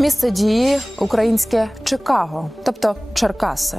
Місце дії українське Чикаго, тобто Черкаси.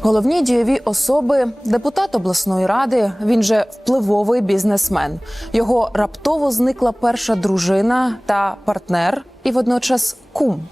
Головні дієві особи депутат обласної ради. Він же впливовий бізнесмен. Його раптово зникла перша дружина та партнер, і водночас кум.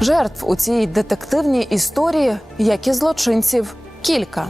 Жертв у цій детективній історії, як і злочинців, кілька.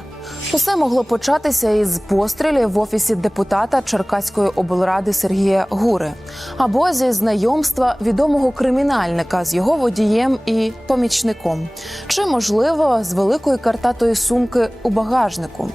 Усе могло початися із пострілів в офісі депутата Черкаської облради Сергія Гури або зі знайомства відомого кримінальника з його водієм і помічником, чи можливо з великої картатої сумки у багажнику.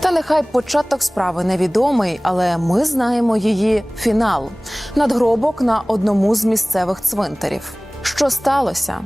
Та нехай початок справи невідомий, але ми знаємо її фінал надгробок на одному з місцевих цвинтарів. Що сталося?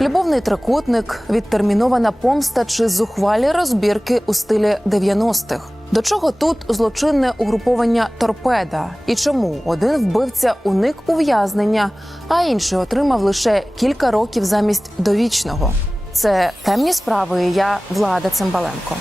Любовний трикутник, відтермінована помста чи зухвалі розбірки у стилі 90-х? До чого тут злочинне угруповання торпеда? І чому один вбивця уник ув'язнення, а інший отримав лише кілька років замість довічного? Це темні справи. і Я влада Цимбаленко.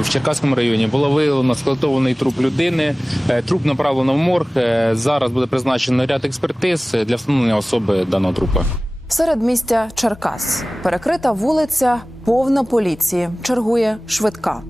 В Черкаському районі було виявлено складований труп людини. Е, Труп направлено в морг. Е, Зараз буде призначено ряд експертиз для встановлення особи даного трупа. Серед містя Черкас перекрита вулиця, повна поліції. Чергує швидка.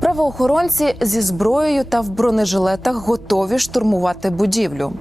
Правоохоронці зі зброєю та в бронежилетах готові штурмувати будівлю.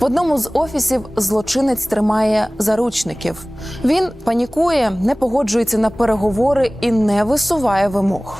В одному з офісів злочинець тримає заручників. Він панікує, не погоджується на переговори і не висуває вимог.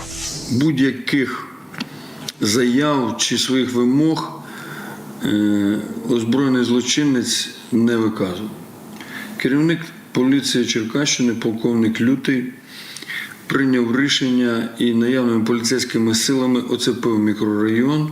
будь-яких заяв чи своїх вимог е, озброєний злочинець не виказував. Керівник поліції Черкащини, полковник Лютий, прийняв рішення і наявними поліцейськими силами оцепив мікрорайон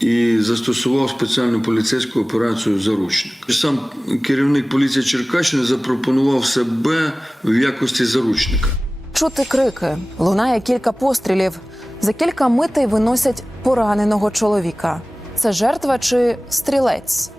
і застосував спеціальну поліцейську операцію Заручник. Сам керівник поліції Черкащини запропонував себе в якості заручника. Чути крики, лунає кілька пострілів. За кілька митей виносять пораненого чоловіка. Це жертва чи стрілець?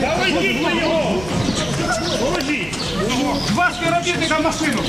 Давайте його! Співробітника в машину!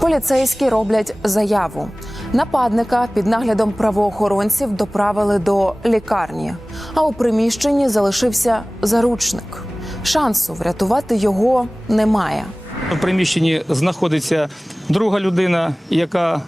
Поліцейські роблять заяву. Нападника під наглядом правоохоронців доправили до лікарні, а у приміщенні залишився заручник. Шансу врятувати його немає. В приміщенні знаходиться друга людина, яка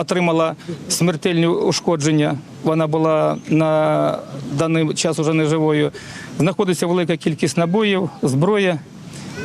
отримала смертельні ушкодження. Вона була на даний час уже не живою. Знаходиться велика кількість набоїв, зброя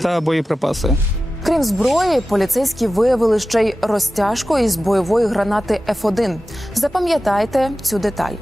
та боєприпаси. Крім зброї, поліцейські виявили ще й розтяжку із бойової гранати Ф1. Запам'ятайте цю деталь.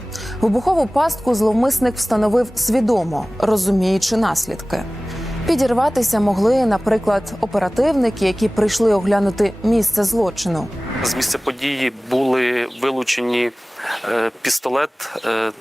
Вибухову пастку зловмисник встановив свідомо, розуміючи наслідки. Підірватися могли, наприклад, оперативники, які прийшли оглянути місце злочину. З місця події були вилучені е, пістолет, е,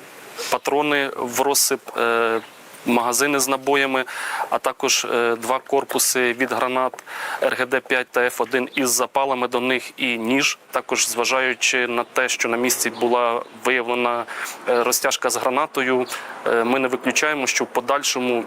патрони в розсип, е, магазини з набоями, а також е, два корпуси від гранат РГД-5 та Ф1 із запалами до них і ніж. Також зважаючи на те, що на місці була виявлена е, розтяжка з гранатою, е, ми не виключаємо, що в подальшому.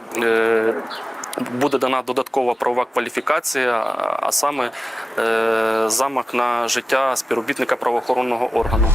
Буде дана додаткова правова кваліфікація, а- саме замах на життя співробітника правоохоронного органу.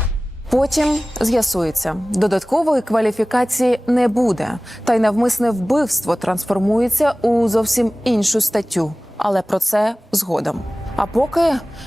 Потім з'ясується, додаткової кваліфікації не буде, та й навмисне вбивство трансформується у зовсім іншу статтю. Але про це згодом. А поки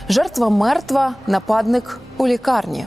жертва мертва, нападник у лікарні.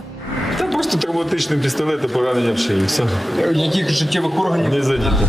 Та просто травматичний пістолет і поранення в шиї. Все. Яких життєвих органів? Не задіти.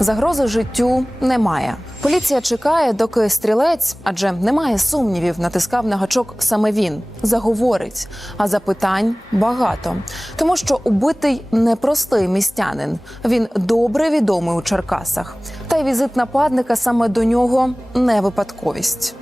Загрози життю немає. Поліція чекає, доки стрілець, адже немає сумнівів, натискав на гачок саме він, заговорить. А запитань багато, тому що убитий непростий містянин. Він добре відомий у Черкасах. Та й візит нападника саме до нього не випадковість.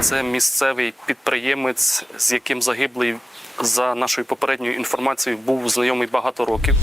Це місцевий підприємець, з яким загиблий за нашою попередньою інформацією був знайомий багато років.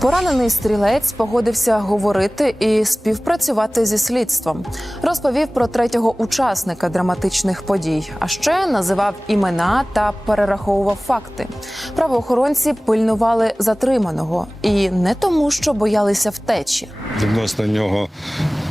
Поранений стрілець погодився говорити і співпрацювати зі слідством. Розповів про третього учасника драматичних подій, а ще називав імена та перераховував факти. Правоохоронці пильнували затриманого і не тому, що боялися втечі. Відносно нього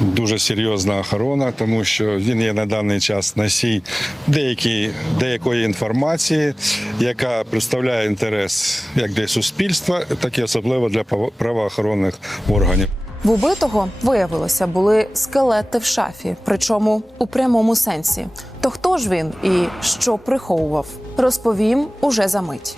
дуже серйозна охорона, тому що він є на даний час носій деякі, деякої інформації, яка представляє інтерес як для суспільства, так і особливо для правоохоронних органів. В убитого виявилося були скелети в шафі, причому у прямому сенсі. То хто ж він і що приховував? Розповім уже за мить.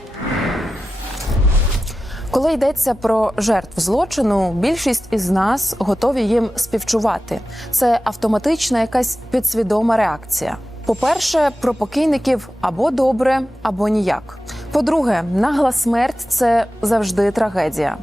Коли йдеться про жертв злочину, більшість із нас готові їм співчувати. Це автоматична якась підсвідома реакція. По-перше, про покійників або добре, або ніяк. По-друге, нагла смерть це завжди трагедія.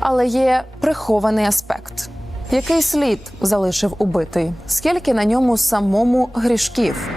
Але є прихований аспект. Який слід залишив убитий? Скільки на ньому самому грішків?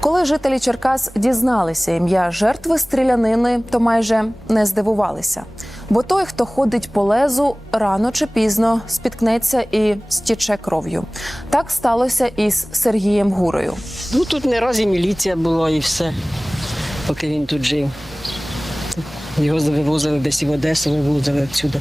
Коли жителі Черкас дізналися ім'я жертви стрілянини, то майже не здивувалися. Бо той, хто ходить по лезу, рано чи пізно спіткнеться і стіче кров'ю. Так сталося і з Сергієм Гурою. Ну тут не раз і міліція була, і все, поки він тут жив. Його вивозили десь і в Одесу, вивозили відсюди.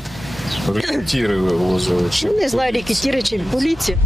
Рекетіри вивозили. Ну, не знаю, рікетіри чи поліція.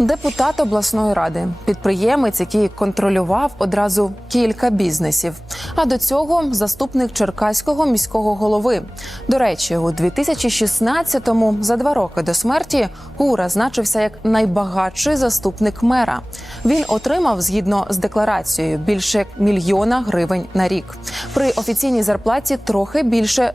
Депутат обласної ради, підприємець, який контролював одразу кілька бізнесів. А до цього заступник черкаського міського голови. До речі, у 2016-му, за два роки до смерті, Гура значився як найбагатший заступник мера. Він отримав згідно з декларацією більше мільйона гривень на рік. При офіційній зарплаті трохи більше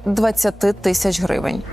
20 тисяч гривень.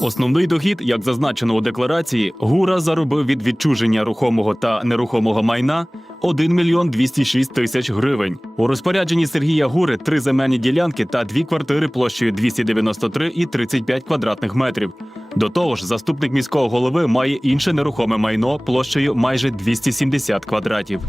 Основний дохід, як зазначено у декларації, Гура заробив від відчуження рухомого та нерухомого майна 1 мільйон 206 тисяч гривень. У розпорядженні Сергія Гури три земельні ділянки та дві квартири площею 293 і 35 квадратних метрів. До того ж, заступник міського голови має інше нерухоме майно площею майже 270 квадратів.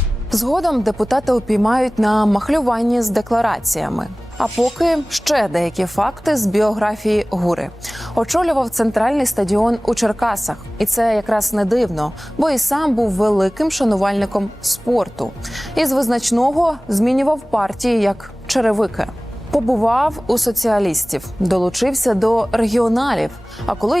Згодом депутата упіймають на махлюванні з деклараціями. А поки ще деякі факти з біографії гури очолював центральний стадіон у Черкасах, і це якраз не дивно, бо і сам був великим шанувальником спорту. Із визначного змінював партії як черевики. Побував у соціалістів, долучився до регіоналів. А коли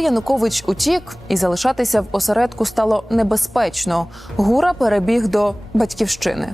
Янукович утік і залишатися в осередку стало небезпечно, гура перебіг до батьківщини.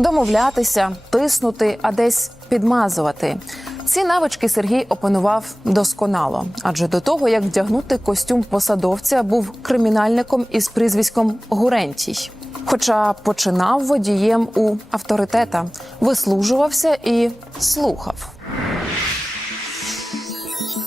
Домовлятися, тиснути, а десь підмазувати. Ці навички Сергій опанував досконало, адже до того, як вдягнути костюм посадовця, був кримінальником із прізвиськом Гурентій. Хоча починав водієм у авторитета, вислужувався і слухав.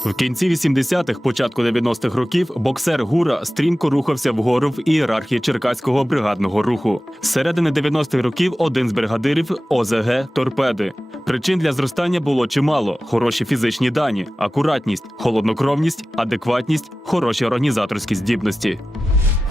В кінці 80-х, початку 90-х років боксер Гура стрімко рухався вгору в ієрархії черкаського бригадного руху. З середини 90-х років один з бригадирів ОЗГ торпеди. Причин для зростання було чимало: хороші фізичні дані, акуратність, холоднокровність, адекватність, хороші організаторські здібності.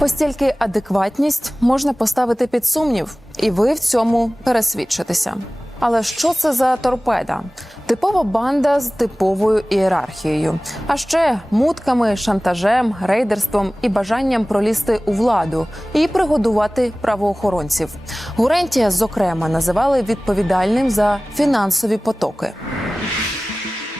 Ось адекватність можна поставити під сумнів, і ви в цьому пересвідчитеся. Але що це за торпеда? Типова банда з типовою ієрархією, а ще мутками, шантажем, рейдерством і бажанням пролізти у владу і пригодувати правоохоронців. Гурентія, зокрема, називали відповідальним за фінансові потоки.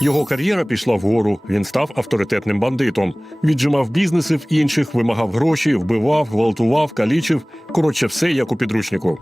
Його кар'єра пішла вгору. Він став авторитетним бандитом. Віджимав бізнеси в інших, вимагав гроші, вбивав, гвалтував, калічив. Коротше, все як у підручнику.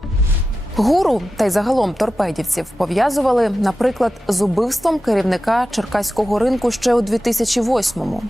Гуру та й загалом торпедівців пов'язували, наприклад, з убивством керівника черкаського ринку ще у 2008-му.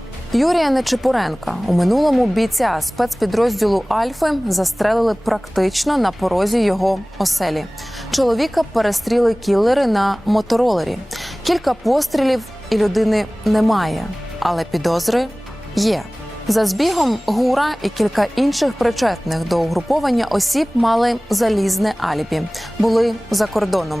Юрія Нечипоренка у минулому бійця спецпідрозділу Альфи застрелили практично на порозі його оселі. Чоловіка перестріли кілери на моторолері. Кілька пострілів і людини немає, але підозри є. За збігом гура і кілька інших причетних до угруповання осіб мали залізне алібі, були за кордоном.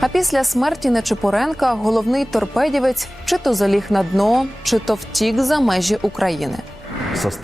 А після смерті Нечипоренка головний торпедівець чи то заліг на дно, чи то втік за межі України.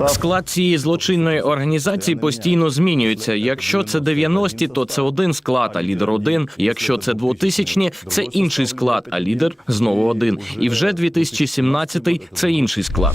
Склад цієї злочинної організації постійно змінюється. Якщо це 90-ті, то це один склад, а лідер один. Якщо це 2000-ні, це інший склад, а лідер знову один. І вже 2017-й – це інший склад.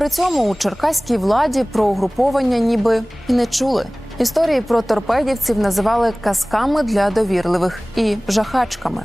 При цьому у черкаській владі про угруповання ніби і не чули. Історії про торпедівців називали казками для довірливих і жахачками.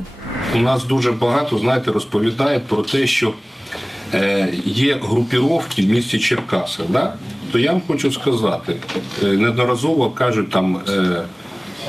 У нас дуже багато, знаєте, розповідають про те, що е, є групіровки в місті Черкаси. Да? То я вам хочу сказати, е, неодноразово кажуть там е,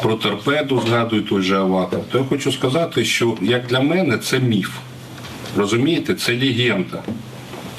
про торпеду, згадують той же аватар. То я хочу сказати, що як для мене це міф. Розумієте, це легенда.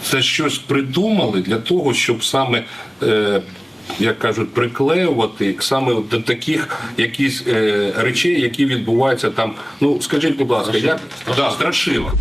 Це щось придумали для того, щоб саме, е, як кажуть, приклеювати саме до таких якісь е, речей, які відбуваються там. Ну скажіть, будь ласка, як да, страшила.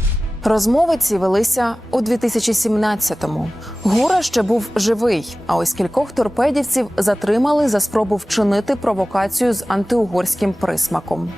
Розмови ці велися у 2017-му. Гура ще був живий. А ось кількох торпедівців затримали за спробу вчинити провокацію з антиугорським присмаком.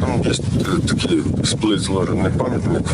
Там есть такие сплит сложенный памятник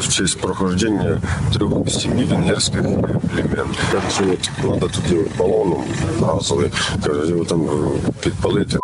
в честь прохождения трех семи венгерских племен. Также вот надо тут делать баллоном газовый, кажуть, його там е, підпалити,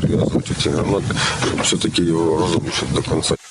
прив'язувати ці гранати, все-таки його розрушити до кінця.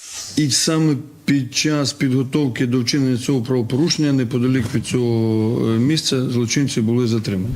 І саме під час підготовки до вчинення цього правопорушення неподалік від цього е, місця злочинці були затримані.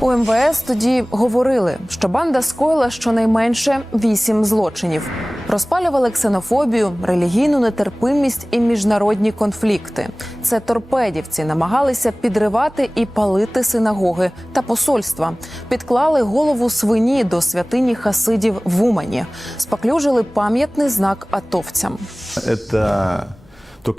У МВС тоді говорили, що банда скоїла щонайменше вісім злочинів, розпалювали ксенофобію, релігійну нетерпимість і міжнародні конфлікти. Це торпедівці намагалися підривати і палити синагоги та посольства, підклали голову свині до святині хасидів в Умані, споклюжили пам'ятний знак атовцям. Начало.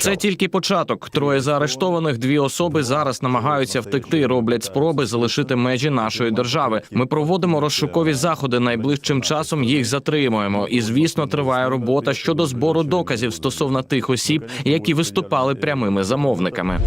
Це тільки початок. Троє заарештованих, дві особи зараз намагаються втекти, роблять спроби залишити межі нашої держави. Ми проводимо розшукові заходи. Найближчим часом їх затримуємо. І звісно, триває робота щодо збору доказів стосовно тих осіб, які виступали прямими замовниками.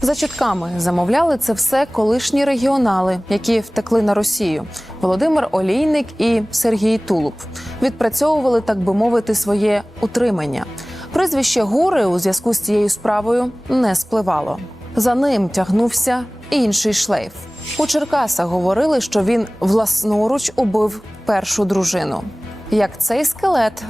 За чутками замовляли це все колишні регіонали, які втекли на Росію. Володимир Олійник і Сергій Тулуб відпрацьовували, так би мовити, своє утримання. Прізвище Гури у зв'язку з цією справою не спливало. За ним тягнувся інший шлейф. У Черкасах говорили, що він власноруч убив першу дружину. Як цей скелет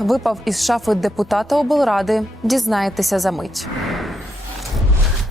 випав із шафи депутата облради, дізнаєтеся за мить.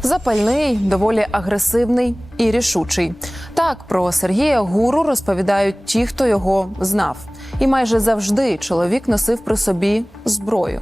Запальний, доволі агресивний і рішучий. Так про Сергія Гуру розповідають ті, хто його знав. І майже завжди чоловік носив при собі зброю.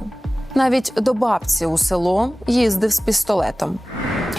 Навіть до бабці у село їздив з пістолетом.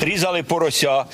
Різали порося.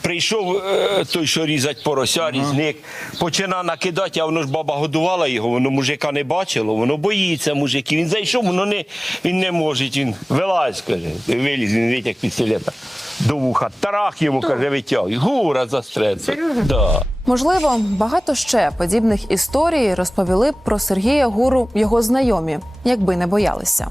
Прийшов е, той, що різать порося, різник, починав накидати, а воно ж баба годувала його, воно мужика не бачило, воно боїться мужиків. Він зайшов, воно не, він не може, він вилазь, каже, виліз, він витяг пістолета до вуха. Тарах йому, каже, витяг. Гура застрелиться. Да. Можливо, багато ще подібних історій розповіли б про Сергія Гуру його знайомі, якби не боялися.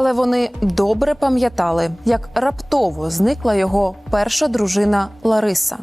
Але вони добре пам'ятали, як раптово зникла його перша дружина Лариса.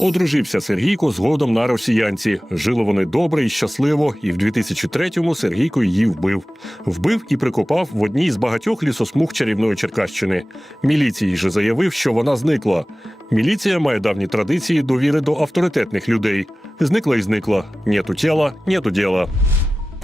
Одружився Сергійко згодом на росіянці. Жили вони добре і щасливо, і в 2003-му Сергійко її вбив. Вбив і прикопав в одній з багатьох лісосмуг чарівної Черкащини. Міліції же заявив, що вона зникла. Міліція має давні традиції довіри до авторитетних людей. Зникла і зникла. Нету тіла, нету діла.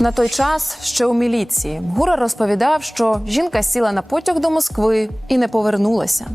На той час ще у міліції Гура розповідав, що жінка сіла на потяг до Москви і не повернулася.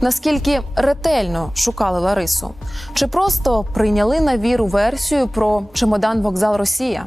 Наскільки ретельно шукали Ларису, чи просто прийняли на віру версію про чемодан вокзал Росія?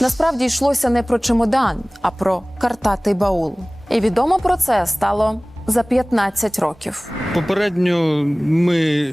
Насправді йшлося не про чемодан, а про картатий баул. І відомо про це стало за 15 років. Попередньо ми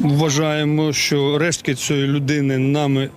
вважаємо, що рештки цієї людини нами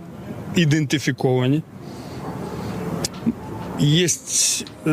ідентифіковані. Є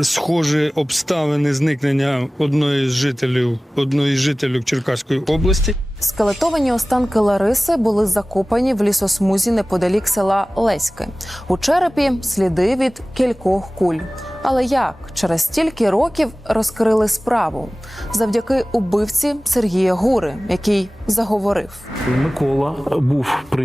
схожі обставини зникнення одної з жителів одної з жителів Черкаської області. Скелетовані останки Лариси були закопані в лісосмузі неподалік села Леське. У черепі сліди від кількох куль. Але як через стільки років розкрили справу завдяки убивці Сергія Гури, який заговорив. Микола був при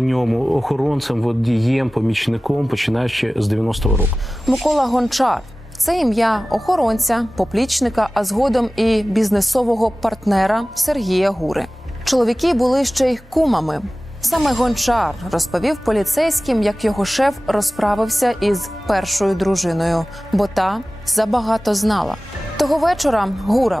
ньому охоронцем, водієм, помічником, починаючи з 90-го року. Микола Гончар. Це ім'я охоронця, поплічника, а згодом і бізнесового партнера Сергія Гури. Чоловіки були ще й кумами. Саме Гончар розповів поліцейським, як його шеф розправився із першою дружиною, бо та забагато знала. Того вечора Гура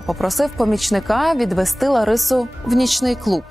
попросив помічника відвести Ларису в нічний клуб.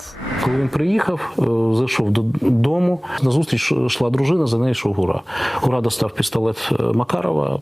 Коли він приїхав, е, зайшов додому. На зустріч йшла дружина, за нею йшов Гура. Гура достав пістолет е, Макарова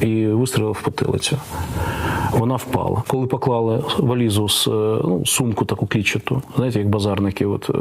і вистрілив в потилицю. Вона впала. Коли поклали валізу з е, ну, сумку таку клітчату, знаєте, як базарники, от, е,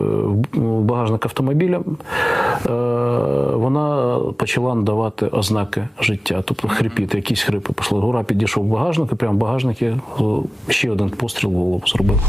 в багажник автомобіля, е, вона почала надавати ознаки життя, тобто хрипіти, якісь хрипи пішли. Гора підійшов в багажник і прямо в багажнику е, ще один постріл в голову зробив.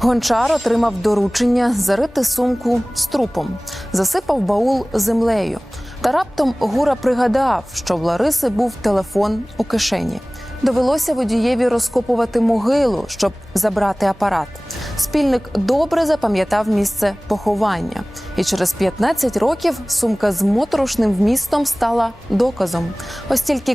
Гончар отримав доручення зарити сумку з трупом, засипав баул землею. Та раптом Гура пригадав, що в Лариси був телефон у кишені. Довелося водієві розкопувати могилу, щоб забрати апарат. Спільник добре запам'ятав місце поховання, і через 15 років сумка з моторошним вмістом стала доказом. Ось тільки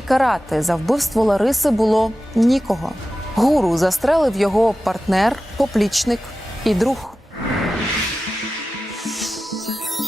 карати за вбивство Лариси було нікого. Гуру застрелив його партнер, поплічник і друг.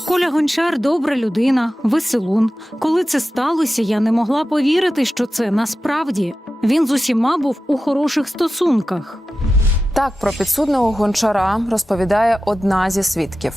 Коля Гончар добра людина, веселун. Коли це сталося, я не могла повірити, що це насправді. Він з усіма був у хороших стосунках. Так про підсудного гончара розповідає одна зі свідків.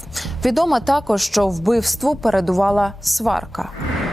Відомо також, що вбивству передувала сварка.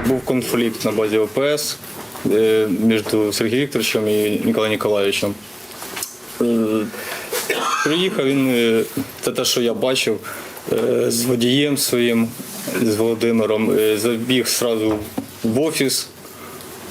Був конфлікт на базі ОПС е, між Сергієм Вікторовичем і Ніколаєм Ніколаєвичем. Е, Приїхав він, е, це те, що я бачив, з водієм своїм, з Володимиром, забіг одразу в офіс.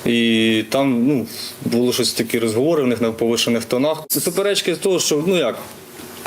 І там ну, було щось такі розговори в них на повишених тонах. Це суперечки з того, що ну як,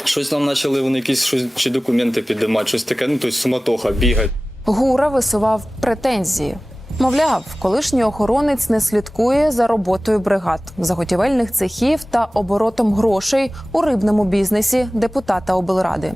щось нам почали вони якісь щось, чи документи підіймати, щось таке, ну тобто суматоха, бігать. Гура висував претензії. Мовляв, колишній охоронець не слідкує за роботою бригад, заготівельних цехів та оборотом грошей у рибному бізнесі депутата облради.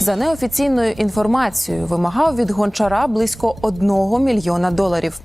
За неофіційною інформацією вимагав від гончара близько одного мільйона доларів.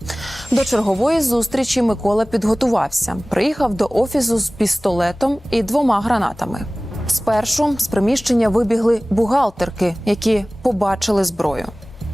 До чергової зустрічі Микола підготувався. Приїхав до офісу з пістолетом і двома гранатами. Спершу з приміщення вибігли бухгалтерки, які побачили зброю.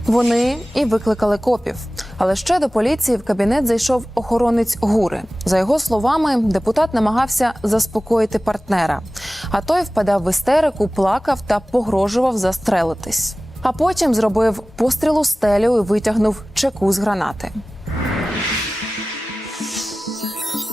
Вони і викликали копів. Але ще до поліції в кабінет зайшов охоронець гури. За його словами, депутат намагався заспокоїти партнера. А той впадав в істерику, плакав та погрожував застрелитись. А потім зробив постріл у стелю і витягнув чеку з гранати.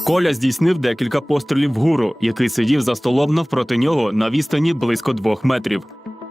Коля здійснив декілька пострілів вгору, який сидів за столом навпроти нього на відстані близько двох метрів.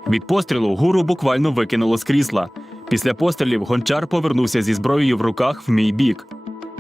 Від пострілу гуру буквально викинуло з крісла. Після пострілів гончар повернувся зі зброєю в руках в мій бік.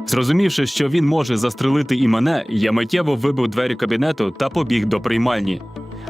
Зрозумівши, що він може застрелити і мене, я миттєво вибив двері кабінету та побіг до приймальні.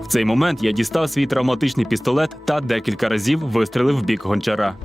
В цей момент я дістав свій травматичний пістолет та декілька разів вистрелив в бік гончара.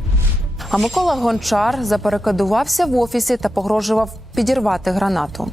А Микола Гончар заперекадувався в офісі та погрожував підірвати гранату.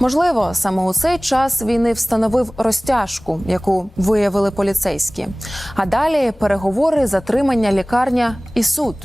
Можливо, саме у цей час війни встановив розтяжку, яку виявили поліцейські. А далі переговори, затримання, лікарня і суд,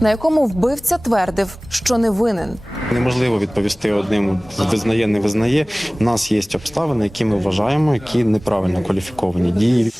на якому вбивця твердив, що не винен. Неможливо відповісти одним визнає, не визнає. У нас є обставини, які ми вважаємо, які неправильно кваліфіковані дії.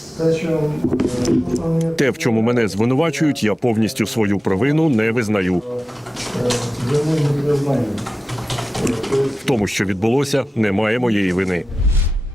Те, в чому мене звинувачують, я повністю свою провину не визнаю. В тому, що відбулося, немає моєї вини.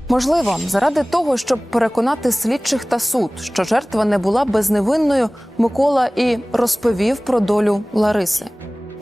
Можливо, заради того, щоб переконати слідчих та суд, що жертва не була безневинною, Микола і розповів про долю Лариси.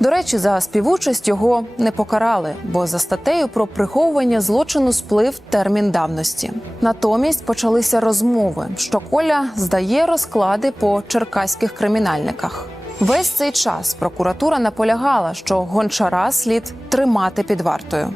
До речі, за співучасть його не покарали, бо за статтею про приховування злочину сплив термін давності. Натомість почалися розмови, що Коля здає розклади по черкаських кримінальниках. Весь цей час прокуратура наполягала, що гончара слід тримати під вартою.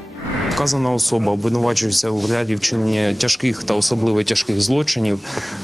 Вказана особа обвинувачується у ряді вчинення тяжких та особливо тяжких злочинів.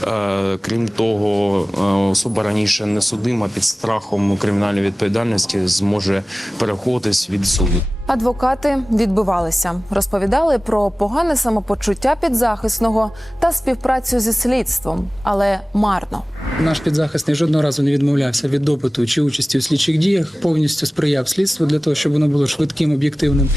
Е, Крім того, е, особа раніше не судима під страхом кримінальної відповідальності зможе переходитись від суду. Адвокати відбивалися, розповідали про погане самопочуття підзахисного та співпрацю зі слідством, але марно. Наш підзахисний жодного разу не відмовлявся від допиту чи участі у слідчих діях, повністю сприяв слідству для того, щоб воно було швидким, об'єктивним.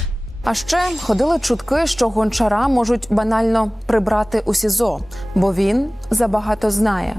А ще ходили чутки, що гончара можуть банально прибрати у СІЗО, бо він забагато знає.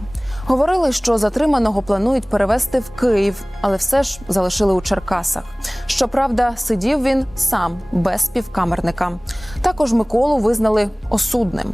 Говорили, що затриманого планують перевезти в Київ, але все ж залишили у Черкасах. Щоправда, сидів він сам без співкамерника. Також Миколу визнали осудним.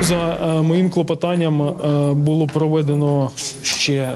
За е, моїм клопотанням е, було проведено ще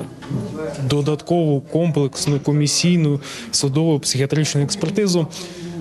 додаткову комплексну комісійну судову психіатричну експертизу,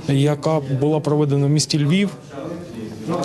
яка була проведена в місті Львів.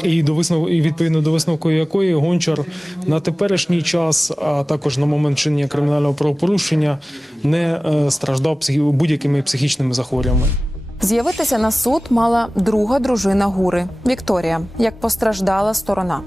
і до висновку, і відповідно до висновку якої гончар на теперішній час, а також на момент чинення кримінального правопорушення, не е, страждав будь-якими психічними захворюваннями. З'явитися на суд мала друга дружина Гури Вікторія, як постраждала сторона.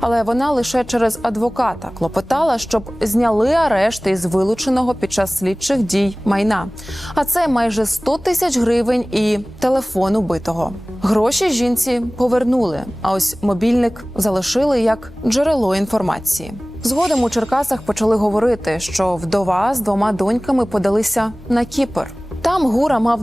Але вона лише через адвоката клопотала, щоб зняли арешт із вилученого під час слідчих дій майна. А це майже 100 тисяч гривень і телефон убитого. Гроші жінці повернули, а ось мобільник залишили як джерело інформації. Згодом у Черкасах почали говорити, що вдова з двома доньками подалися на Кіпр. Там Гура мав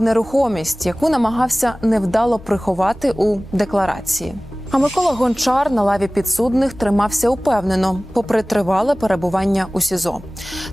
нерухомість, яку намагався невдало приховати у декларації. А Микола Гончар на лаві підсудних тримався упевнено, попри тривале перебування у СІЗО.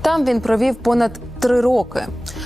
Там він провів понад три роки.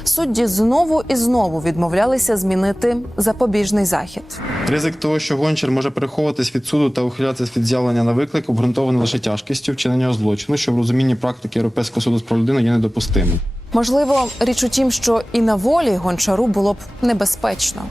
Судді знову і знову відмовлялися змінити запобіжний захід. Ризик того, що гончар може переховуватись від суду та ухилятися від з'явлення на виклик, обґрунтований лише тяжкістю вчинення злочину, що в розумінні практики Європейського суду з прав людини є недопустимим. Можливо, річ у тім, що і на волі гончару було б небезпечно.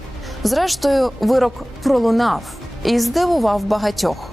Зрештою, вирок пролунав і здивував багатьох.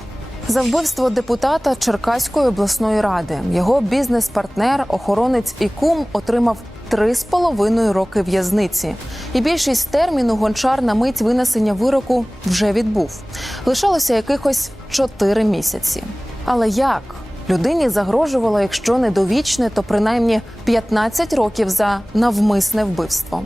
За вбивство депутата Черкаської обласної ради його бізнес-партнер, охоронець і кум отримав три з половиною роки в'язниці. І більшість терміну гончар на мить винесення вироку вже відбув. Лишалося якихось чотири місяці. Але як? Людині загрожувало, якщо не довічне, то принаймні 15 років за навмисне вбивство.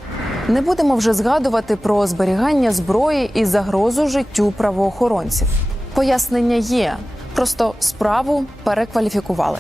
Не будемо вже згадувати про зберігання зброї і загрозу життю правоохоронців. Пояснення є, просто справу перекваліфікували.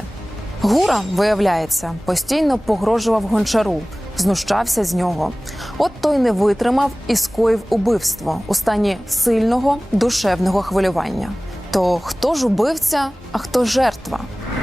Гура, виявляється, постійно погрожував гончару, знущався з нього. От той не витримав і скоїв убивство у стані сильного душевного хвилювання. То хто ж убивця, а хто жертва?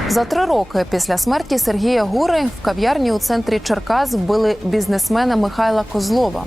За три роки після смерті Сергія Гури в кав'ярні у центрі Черкас вбили бізнесмена Михайла Козлова.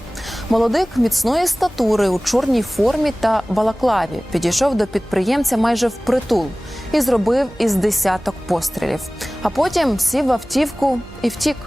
Молодик міцної статури у чорній формі та балаклаві підійшов до підприємця майже впритул і зробив із десяток пострілів. А потім сів в автівку і втік.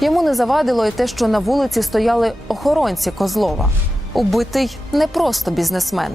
Йому не завадило й те, що на вулиці стояли охоронці Козлова. Убитий не просто бізнесмен.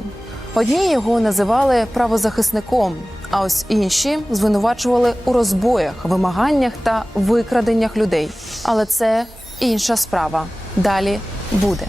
Одні його називали правозахисником, а ось інші звинувачували у розбоях, вимаганнях та викраденнях людей. Але це інша справа. Далі буде.